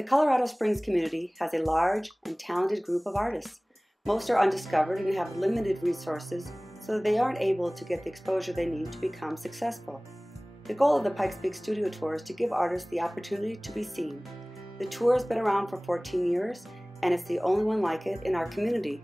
The Colorado Springs community has a large and talented group of artists. Most are undiscovered and have limited resources, so they aren't able to get the exposure they need to become successful. The goal of the Pikes Peak Studio Tour is to give artists the opportunity to be seen. The tour has been around for 14 years, and it's the only one like it in our community.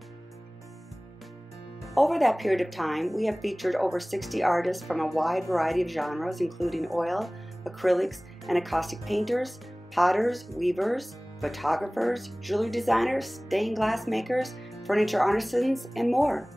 Over that period of time, we have featured over 60 artists from a wide variety of genres, including oil, acrylics, and encaustic painters, potters, weavers, photographers, jewelry designers, stained glass makers, furniture artisans, and more.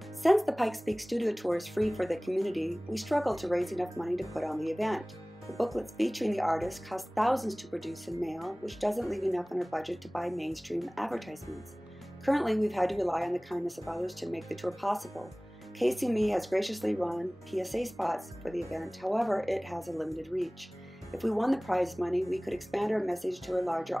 Since the Pikes Peak Studio Tour is free for the community, we struggle to raise enough money to put on the event. The booklets featuring the artists cost thousands to produce and mail, which doesn't leave enough in our budget to buy mainstream advertisements. Currently, we've had to rely on the kindness of others to make the tour possible. KCME has graciously run PSA spots for the event, however, it has a limited reach. If we won the prize money, we could expand our message to a larger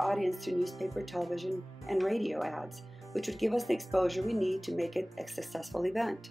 audience through newspaper, television, and radio ads, which would give us the exposure we need to make it a successful event.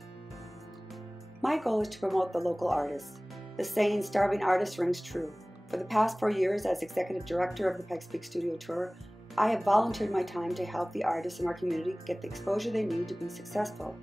My goal is to promote the local artists. The saying, starving artists, rings true. For the past four years as executive director of the Pikes Peak Studio Tour, I have volunteered my time to help the artists in our community get the exposure they need to be successful.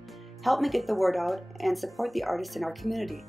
Help me get the word out and support the artists in our community.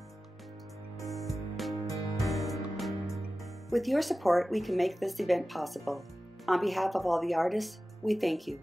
With your support, we can make this event possible. On behalf of all the artists, we thank you.